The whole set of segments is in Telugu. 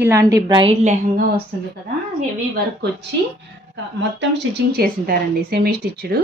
మనకి ఇలాంటి బ్రైడ్ లెహంగా వస్తుంది కదా హెవీ వర్క్ వచ్చి మొత్తం స్టిచ్చింగ్ చేసింటారండి సెమీ స్టిచ్డ్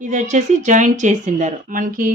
ఇది వచ్చేసి జాయింట్ చేసిండారు. మనకి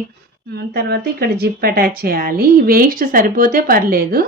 తర్వాత ఇక్కడ జిప్ అటాచ్ చేయాలి. వేస్ట్ సరిపోతే పర్లేదు.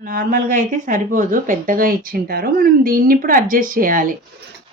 నార్మల్గా అయితే సరిపోదు పెద్దగా ఇచ్చింటారు. మనం దీన్ని ఇప్పుడు అడ్జస్ట్ చేయాలి.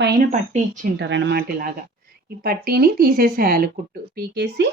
పైన పట్టి ఇచ్చింటారు అనమాట ఇలాగా. ఈ పట్టీని తీసేసేయాలి కుట్టు. పీకేసి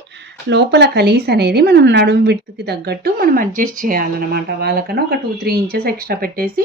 లోపల కలీస్ అనేది మనం నడుము విడుతుకి తగ్గట్టు మనం అడ్జస్ట్ చేయాలన్నమాట. వాళ్ళకన్నా ఒక టూ త్రీ ఇంచెస్ ఎక్స్ట్రా పెట్టేసి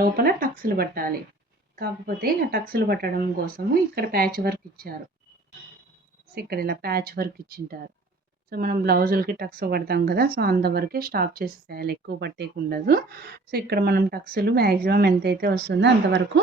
లోపల టక్స్లు పట్టాలి. కాకపోతే ఇలా టక్స్లు పట్టడం కోసము ఇక్కడ ప్యాచ్ వర్క్ ఇచ్చారు. ఇక్కడ ఇలా ప్యాచ్ వర్క్ ఇచ్చింటారు. సో మనం బ్లౌజులకి టక్స్ పడతాం కదా! సో అంతవరకే స్టాప్ చేసేసేయాలి ఎక్కువ పట్టేకుండదు సో ఇక్కడ మనం టక్స్లు మ్యాక్సిమం ఎంతైతే వస్తుందో అంతవరకు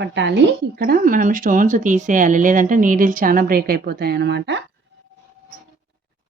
పట్టాలి. ఇక్కడ మనం స్టోన్స్ తీసేయాలి. లేదంటే నీడిల్ చాలా బ్రేక్ అయిపోతాయి అన్నమాట.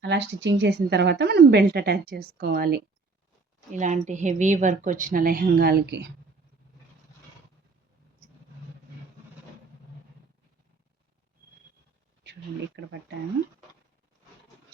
అలా స్టిచ్చింగ్ చేసిన తర్వాత మనం బెల్ట్ అటాచ్ చేసుకోవాలి. ఇలాంటి హెవీ వర్క్ వచ్చిన లెహంగాలకి. చూడండి ఇక్కడ పట్టాను.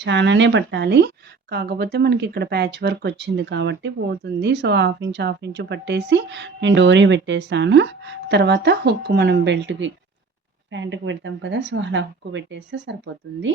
చాలానే పట్టాలి. కాకపోతే మనకి ఇక్కడ ప్యాచ్ వర్క్ వచ్చింది కాబట్టి పోతుంది. So half inch half inch పట్టేసి నేను డోరీ పెట్టేస్తాను. తర్వాత హుక్ మనం బెల్ట్కి ప్యాంటుకి పెడతాం కదా సో అలా హుక్ పెట్టేస్తే సరిపోతుంది.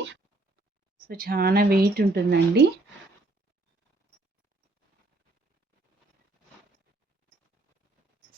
సో చాలా వెయిట్ ఉంటుందండి.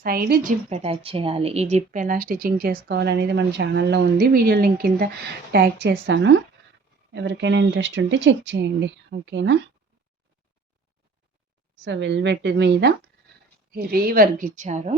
సైడ్ జిప్ అటాచ్ చేయాలి. ఈ జిప్ ఎలా స్టిచ్చింగ్ చేసుకోవాలనేది మన ఛానల్లో ఉంది. వీడియో లింక్ కింద ట్యాగ్ చేస్తాను. ఎవరికైనా ఇంట్రెస్ట్ ఉంటే చెక్ చేయండి. ఓకేనా? సో వెల్వెట్ మీద హెవీ వర్క్ ఇచ్చారు.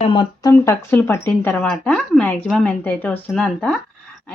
మొత్తం టక్స్లు పట్టిన తర్వాత మ్యాక్సిమం ఎంత అయితే వస్తుందో అంత.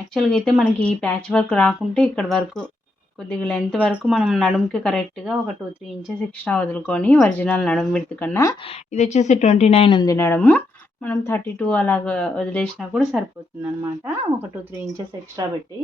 యాక్చువల్గా అయితే మనకి ఈ ప్యాచ్ వర్క్ రాకుంటే ఇక్కడ వరకు కొద్దిగా లెంత్ వరకు మనం నడుముకి కరెక్ట్గా ఒక టూ త్రీ ఇంచెస్ ఎక్స్ట్రా వదులుకొని ఒరిజినల్ నడుము విడత కన్నా ఇది వచ్చేసి ట్వంటీ నైన్ ఉంది నడుము. మనం థర్టీ టూ అలాగ వదిలేసినా కూడా సరిపోతుంది అనమాట ఒక టూ త్రీ ఇంచెస్ ఎక్స్ట్రా పెట్టి.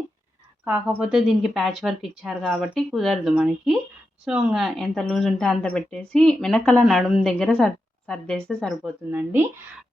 కాకపోతే దీనికి ప్యాచ్ వర్క్ ఇచ్చారు కాబట్టి కుదరదు మనకి. సో ఇంకా ఎంత లూజ్ ఉంటే అంత పెట్టేసి వెనకాల నడుము దగ్గర సర్ సర్దేస్తే సరిపోతుందండి.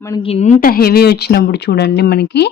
మనకి ఇంత హెవీ వచ్చినప్పుడు చూడండి మనకి.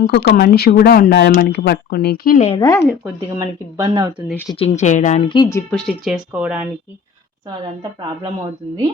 ఇంకొక మనిషి కూడా ఉండాలి మనకి పట్టుకునేకి. లేదా కొద్దిగా మనకి ఇబ్బంది అవుతుంది స్టిచ్చింగ్ చేయడానికి జిప్పు స్టిచ్ చేసుకోవడానికి. సో అదంతా ప్రాబ్లం అవుతుంది.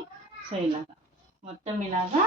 సో ఇలాగా. మొత్తం ఇలాగా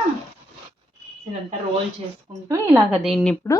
ఇదంతా రోల్ చేసుకుంటూ ఇలాగ దీన్ని ఇప్పుడు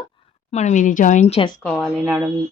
మనం ఇది జాయిన్ చేసుకోవాలి నడుము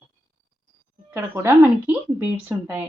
ఇక్కడ కూడా మనకి బీడ్స్ ఉంటాయి.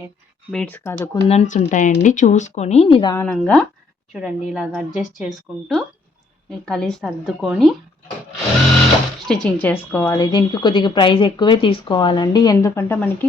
బీడ్స్ కాదు కుందన్స్ ఉంటాయండి. చూసుకొని నిదానంగా చూడండి ఇలాగ అడ్జస్ట్ చేసుకుంటూ కలిసి సర్దుకొని స్టిచ్చింగ్ చేసుకోవాలి. దీనికి కొద్దిగా ప్రైస్ ఎక్కువే తీసుకోవాలండి. ఎందుకంటే మనకి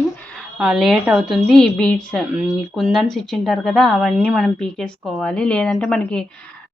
లేట్ అవుతుంది ఈ బీడ్స్. ఈ కుందన్స్ ఇచ్చింటారు కదా అవన్నీ మనం పీకేసుకోవాలి. లేదంటే మనకి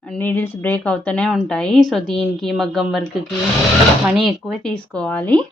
నీడిల్స్ బ్రేక్ అవుతూనే ఉంటాయి. సో దీనికి మగ్గం వర్క్కి మనీ ఎక్కువే తీసుకోవాలి.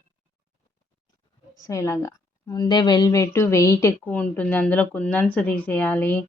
సో ఇలాగా. ముందే వెల్వెట్ వెయిట్ ఎక్కువ ఉంటుంది. అందులో కుందన్స్ తీసేయాలి.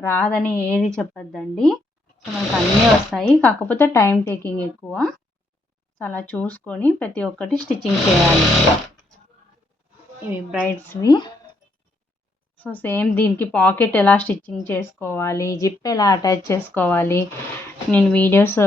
రాదని ఏది చెప్పొద్దండి. సో మనకు అన్నీ వస్తాయి. కాకపోతే టైం టేకింగ్ ఎక్కువ. సో అలా చూసుకొని ప్రతి ఒక్కటి స్టిచ్చింగ్ చేయాలి. ఇవి బ్రైడ్స్వి. సో సేమ్ దీనికి పాకెట్ ఎలా స్టిచ్చింగ్ చేసుకోవాలి జిప్ ఎలా అటాచ్ చేసుకోవాలి. నేను వీడియోస్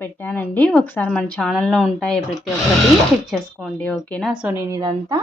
పెట్టానండి. ఒకసారి మన ఛానల్లో ఉంటాయి ప్రతి ఒక్కటి చెక్ చేసుకోండి ఓకేనా? సో నేను ఇదంతా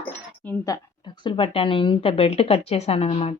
ఇంత టక్స్లు పట్టాను ఇంత బెల్ట్ కట్ చేశాను అనమాట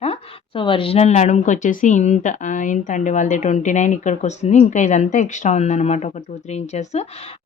సో ఒరిజినల్ నడుముకి వచ్చేసి ఇంత ఇంత అండి. వాళ్ళది ట్వంటీ నైన్ ఇక్కడికి వస్తుంది. ఇంకా ఇదంతా ఎక్స్ట్రా ఉందన్నమాట. ఒక టూ త్రీ ఇంచెస్.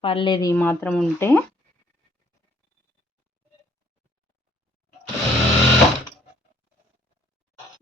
పర్లేదు ఈ మాత్రం ఉంటే.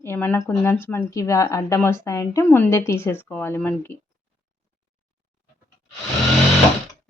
ఏమన్నా కుందన్స్ మనకి అడ్డం వస్తాయంటే ముందే తీసేసుకోవాలి మనకి.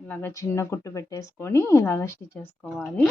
ఇలాగ చిన్న కుట్టు పెట్టేసుకొని ఇలాగ స్టిచ్ చేసుకోవాలి.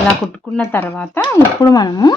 ఇలా కుట్టుకున్న తర్వాత ఇప్పుడు మనము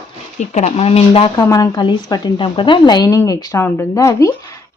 ఇక్కడ మనం ఇందాక మనం కలిసి పట్టింటాం కదా లైనింగ్ ఎక్స్ట్రా ఉంటుంది. అది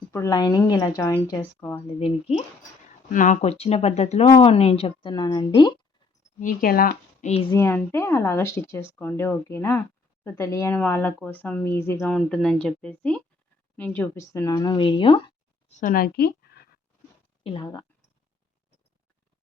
ఇప్పుడు లైనింగ్ ఇలా జాయిన్ చేసుకోవాలి దీనికి. నాకు వచ్చిన పద్ధతిలో నేను చెప్తున్నానండి. మీకు ఎలా ఈజీ అంటే అలాగ స్టిచ్ చేసుకోండి ఓకేనా? సో తెలియని వాళ్ళ కోసం ఈజీగా ఉంటుందని చెప్పేసి నేను చూపిస్తున్నాను వీడియో. సో నాకు ఇలాగా.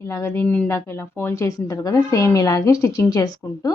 ఇలాగ దీన్ని ఇందాక ఇలా ఫోల్డ్ చేసింటారు కదా సేమ్ ఇలాగే స్టిచ్చింగ్ చేసుకుంటూ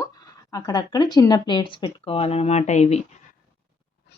అక్కడక్కడ చిన్న ప్లేట్స్ పెట్టుకోవాలన్నమాట ఇవి.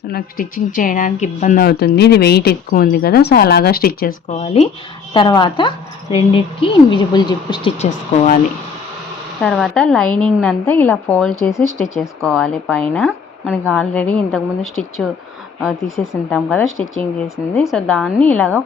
సో నాకు స్టిచ్చింగ్ చేయడానికి ఇబ్బంది అవుతుంది. ఇది వెయిట్ ఎక్కువ ఉంది కదా సో అలాగా స్టిచ్ చేసుకోవాలి. తర్వాత రెండింటికి ఇన్విజిబుల్ జిప్ స్టిచ్ చేసుకోవాలి. తర్వాత లైనింగ్ అంతా ఇలా ఫోల్డ్ చేసి స్టిచ్ చేసుకోవాలి పైన. మనకి ఆల్రెడీ ఇంతకుముందు స్టిచ్ తీసేసి ఉంటాం కదా స్టిచ్చింగ్ చేసింది. సో దాన్ని ఇలాగ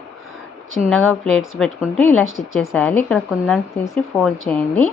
చిన్నగా ప్లేట్స్ పెట్టుకుంటూ ఇలా స్టిచ్ చేసేయాలి. ఇక్కడ కుందన్స్ తీసి ఫోల్డ్ చేయండి.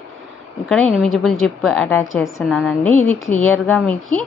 ఇక్కడ ఇన్విజిబుల్ జిప్ అటాచ్ చేస్తున్నానండి. ఇది క్లియర్గా మీకు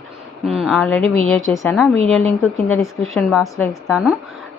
ఆల్రెడీ వీడియో చేశాను. ఆ వీడియో లింక్ కింద డిస్క్రిప్షన్ బాక్స్లో ఇస్తాను.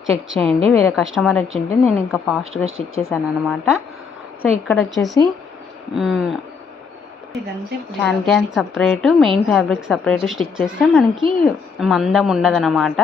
చెక్ చేయండి. వేరే కస్టమర్ వచ్చి ఉంటే నేను ఇంకా ఫాస్ట్గా స్టిచ్ చేశాను అనమాట సో ఇక్కడ వచ్చేసి can can separate main fabric separate stitch చేస్తే మనకి మందం ఉండదనమాట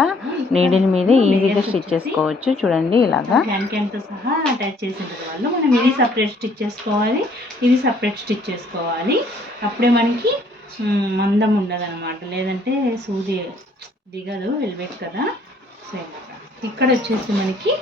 నీడిల్ మీద ఈజీగా స్టిచ్ చేసుకోవచ్చు. చూడండి ఇలాగా. క్యాన్ క్యాన్తో సహా అటాచ్ చేసిన వాళ్ళు మనం ఇది సపరేట్ స్టిచ్ చేసుకోవాలి. ఇది సపరేట్ స్టిచ్ చేసుకోవాలి. అప్పుడే మనకి మందం ఉండదు అనమాట లేదంటే సూది దిగదు వెళ్ళబెట్టు కదా. సో ఇక్కడ వచ్చేసి మనకి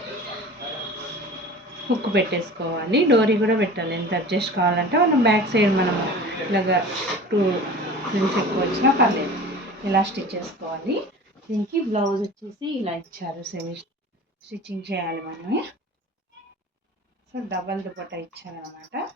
హుక్ పెట్టేసుకోవాలి. డోరీ కూడా పెట్టాలి. ఎంత అడ్జస్ట్ కావాలంటే మనం బ్యాక్ సైడ్ మనం ఇలాగా టూ ఫ్రెండ్స్ ఎక్కువ వచ్చినా పర్లేదు. ఇలా స్టిచ్ చేసుకోవాలి. దీనికి బ్లౌజ్ వచ్చేసి ఇలా ఇచ్చారు. సెమీ స్టిచ్చింగ్ చేయాలి మనమే. సో డబల్ దుపట్టా ఇచ్చారనమాట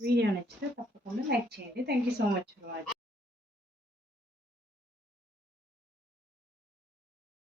వీడియో నచ్చితే తప్పకుండా లైక్ చేయండి. Thank you so much for watching